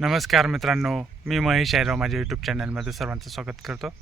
नमस्कार मित्रांनो मी महेश आयराव माझ्या यूट्यूब चॅनलमध्ये सर्वांचं स्वागत करतो.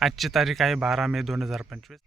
आजची तारीख आहे बारा मे दोन हजार पंचवीस.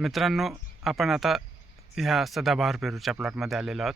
मित्रांनो आपण आता ह्या सदाबहार पेरूच्या प्लॉटमध्ये आलेलो आहोत.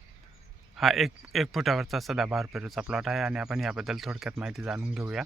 हा एक एक फुटावरचा सदाबहार पेरूचा प्लॉट आहे आणि आपण याबद्दल थोडक्यात माहिती जाणून घेऊया.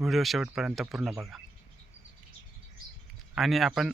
व्हिडिओ शेवटपर्यंत पूर्ण बघा. आणि आपण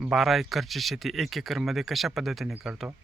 बारा एकरची शेती एक एकरमध्ये कशा पद्धतीने करतो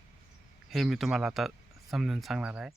हे मी तुम्हाला आता समजून सांगणार आहे.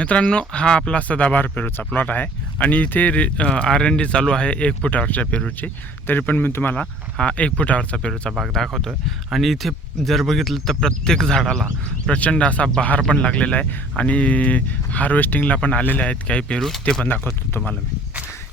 मित्रांनो हा आपला सदाबहार पेरूचा प्लॉट आहे आणि इथे आर एन डी चालू आहे एक फुटावरच्या पेरूची. तरी पण मी तुम्हाला हा एक फुटावरचा पेरूचा बाग दाखवतो आहे आणि इथे जर बघितलं तर प्रत्येक झाडाला प्रचंड असा बहार पण लागलेला आहे आणि हार्वेस्टिंगला पण आलेले आहेत काही पेरू. ते पण दाखवतो तुम्हाला मी.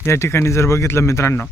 या ठिकाणी जर बघितलं मित्रांनो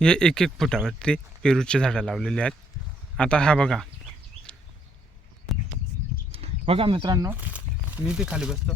हे एक एक फुटावरती पेरूचे झाडं लावलेले आहेत. आता हा बघा बघा मित्रांनो मी ते खाली बसतो.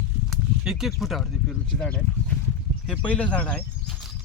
एक एक फुटावरती पेरूची झाड आहे. हे पहिलं झाड आहे.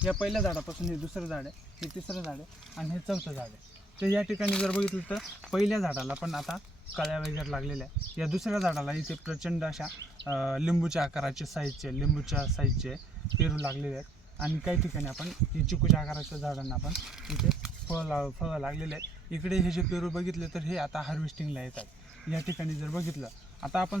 या पहिल्या झाडापासून हे दुसरं झाड आहे. हे तिसरं झाड आहे आणि हे चौथं झाड आहे. तर या ठिकाणी जर बघितलं तर पहिल्या झाडाला पण आता कळ्या वगैरे लागलेल्या आहे या दुसऱ्या झाडाला इथे प्रचंड अशा लिंबूच्या आकाराचे साईजचे लिंबूच्या साईजचे पेरू लागलेले आहेत. आणि काही ठिकाणी आपण ही चिकूच्या आकाराच्या झाडांना आपण इथे फळं लाव फळं लागलेले आहेत. इकडे हे जे पेरू बघितले तर हे आता हार्वेस्टिंगला येतात. या ठिकाणी जर बघितलं आता आपण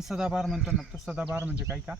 सदाबहार म्हणतो ना तर सदाबहार म्हणजे काय का?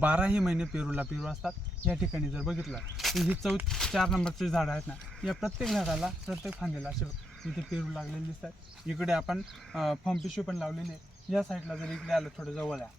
बाराही महिने पेरूला पेरू असतात. या ठिकाणी जर बघितलं तर ही चौ चार नंबरचे झाडं आहेत ना या प्रत्येक झाडाला प्रत्येक फांदीला असे इथे पेरू लागलेले दिसतात. इकडे आपण फॉर्म पिशवी पण लावलेली आहे. या साईडला जर इकडे आलं थोडं जवळ आहे.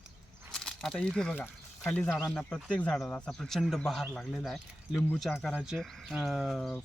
आता इथे बघा खाली झाडांना प्रत्येक झाडाला असा प्रचंड बहार लागलेला आहे. लिंबूच्या आकाराचे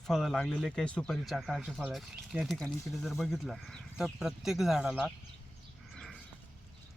फळं लागलेले काही सुपारीच्या आकाराचे फळं आहेत. या ठिकाणी इकडे जर बघितलं तर प्रत्येक झाडाला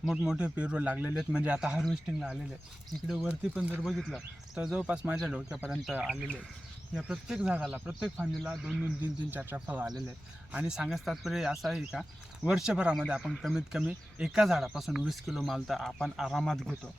मोठमोठे पेरू लागलेले आहेत. म्हणजे आता हार्वेस्टिंगला आलेले आहेत. इकडे वरती पण जर बघितलं तर जवळपास माझ्या डोक्यापर्यंत आलेले आहेत. या प्रत्येक झाडाला प्रत्येक फांदीला दोन दोन तीन तीन चार चार फळं आलेले आहेत. आणि सांगायचं तात्पर्य असं आहे का वर्षभरामध्ये आपण कमीत कमी एका झाडापासून वीस किलो माल तर आपण आरामात घेतो.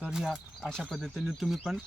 तर ह्या अशा पद्धतीने तुम्ही पण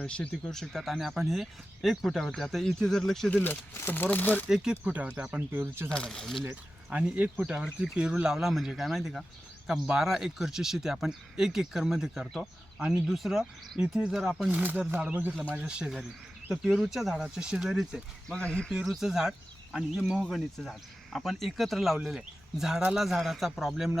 शेती करू शकतात. आणि आपण हे एक फुटावरती आता इथे जर लक्ष दिलं तर बरोबर एक एक फुटावरती आपण पेरूचे झाडं लावलेले आहेत. आणि एक फुटावरती पेरू लावला म्हणजे काय माहिती का? का बारा एकरची शेती आपण एक एकरमध्ये करतो. आणि दुसरं इथे जर आपण हे जर झाड बघितलं माझ्या शेजारी तर पेरूच्या झाडाच्या शेजारीच आहे. बघा हे पेरूचं झाड आणि हे मोहगणीचं झाड. आपण एकत्र लावलेलं आहे. झाडाला झाडाचा प्रॉब्लेम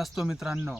नसतो मित्रांनो.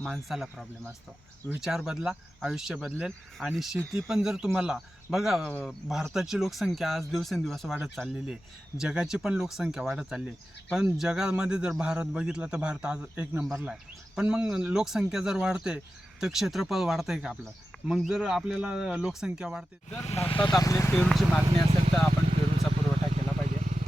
माणसाला प्रॉब्लेम असतो. विचार बदला आयुष्य बदलेल आणि शेती पण जर तुम्हाला बघा भारताची लोकसंख्या आज दिवसेंदिवस वाढत चाललेली आहे. जगाची पण लोकसंख्या वाढत चालली आहे. पण जगामध्ये जर भारत बघितला तर भारत आज एक नंबरला आहे. पण मग लोकसंख्या जर वाढते तर क्षेत्रफळ वाढतं आहे का आपलं? मग जर आपल्याला लोकसंख्या वाढते जर भारतात आपली पेरूची मागणी असेल तर आपण पेरूचा पुरवठा केला पाहिजे तर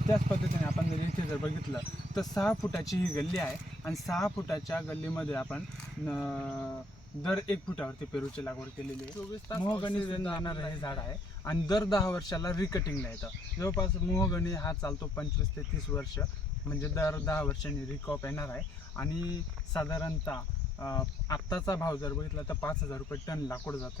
त्याच पद्धतीने आपण जर इथे जर बघितलं तर सहा फुटाची ही गल्ली आहे आणि सहा फुटाच्या गल्लीमध्ये आपण न- दर एक फुटावरती पेरूची लागवड केलेली आहे. मोहगणी जाणारं हे झाड आहे आणि दर दहा वर्षाला रिकटिंगला येतं. जवळपास मोहगणी हा चालतो पंचवीस ते तीस वर्ष म्हणजे दर दहा वर्षांनी रिकॉप येणार आहे. आणि साधारणतः आत्ताचा भाव जर बघितला तर पाच हजार रुपये टन लाकूड जात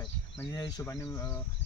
आहे. म्हणजे या हिशोबाने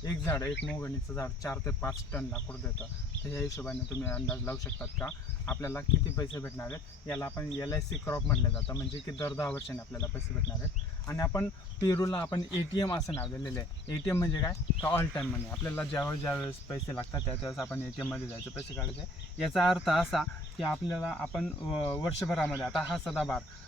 एक झाड एक मोगणीचं झाड चार ते पाच टन लाकूड देतं. तर या हिशोबाने तुम्ही अंदाज लावू शकतात का? आपल्याला किती पैसे भेटणार आहेत? याला आपण एल आय सी क्रॉप म्हटलं जातं. म्हणजे की दर दहा वर्षाने आपल्याला पैसे भेटणार आहेत. आणि आपण पेरूला आपण ए टी एम असं नाव दिलेलं आहे. ए टी एम म्हणजे काय? का ऑल टाईम मनी आपल्याला ज्यावेळेस ज्यावेळेस पैसे लागतात त्यावेळेस आपण ए टी एममध्ये जायचं पैसे काढायचे. याचा अर्थ असा की आपल्याला आपण व- वर्षभरामध्ये आता हा सदाबार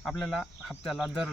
आपल्याला हप्त्याला दर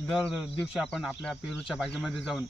दर दिवशी आपण आपल्या पेरूच्या बागेमध्ये जाऊन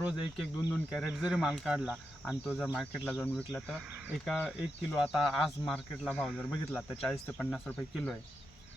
रोज एक एक दोन दोन कॅरेट जरी माल काढला आणि तो जर मार्केटला जाऊन विकला तर एका एक किलो आता आज मार्केटला भाव जर बघितला तर चाळीस ते पन्नास रुपये किलो आहे.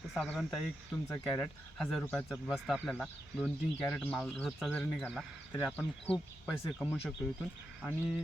साधारणतः एक तुमचं कॅरेट हजार रुपयाचं बसतं आपल्याला. दोन तीन कॅरेट माल रोजचा जरी निघाला तरी आपण खूप पैसे कमवू शकतो इथून. आणि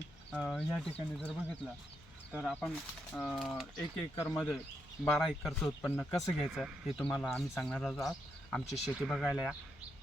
या ठिकाणी जर बघितलं तर आपण एक एकरमध्ये बारा एकरचं उत्पन्न कसं घ्यायचं हे तुम्हाला आम्ही सांगणार आहोत. आमची शेती बघायला या.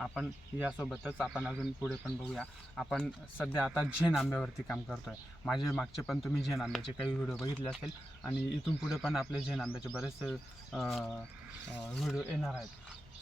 आपण यासोबतच आपण अजून पुढे पण बघूया. आपण सध्या आता झेन आंब्यावरती काम करतो आहे माझे मागचे पण तुम्ही झेन आंब्याचे काही व्हिडिओ बघितले असेल आणि इथून पुढे पण आपले झेन आंब्याचे बरेचसे व्हिडिओ येणार आहेत.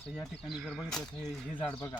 तर या ठिकाणी जर बघितलं तर हे हे झाड बघा.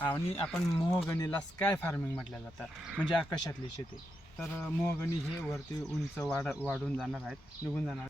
आणि आपण मोहगणीला स्काय फार्मिंग म्हटलं जातं म्हणजे आकाशातली शेती. तर मोहगणी हे वरती उंच वाढ वाढून जाणार आहेत. निघून जाणार